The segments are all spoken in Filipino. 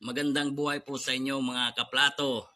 Magandang buhay po sa inyo mga kaplato.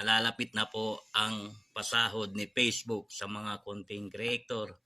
Nalalapit na po ang pasahod ni Facebook sa mga content creator.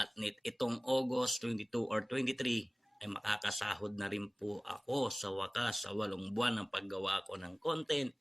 At itong August 22 or 23 ay makakasahod na rin po ako sa wakas sa walong buwan ng paggawa ko ng content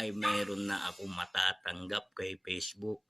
ay meron na akong matatanggap kay Facebook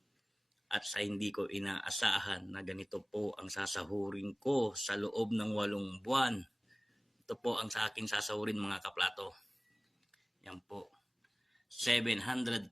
at sa hindi ko inaasahan na ganito po ang sasahurin ko sa loob ng walong buwan. Ito po ang sa akin sasahurin mga kaplato. Yan po. 712.47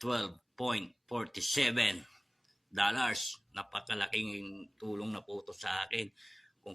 dollars. Napakalaking tulong na po ito sa akin. Kung,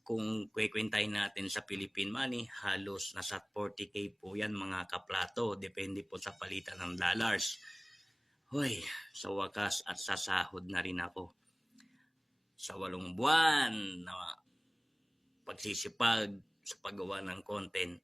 kung kwekwentahin natin sa Philippine money, halos nasa 40k po yan mga kaplato. Depende po sa palitan ng dollars. Hoy, sa wakas at sasahod na rin ako. Sa walong buwan na pagsisipag sa paggawa ng content.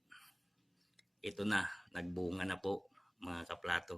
Ito na, nagbunga na po mga kaplato.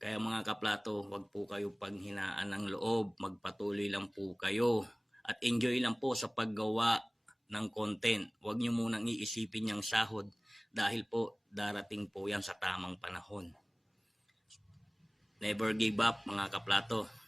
Kaya mga kaplato, wag po kayo panghinaan ng loob, magpatuloy lang po kayo at enjoy lang po sa paggawa ng content. Huwag niyo munang iisipin yung sahod dahil po darating po yan sa tamang panahon. Never give up mga kaplato.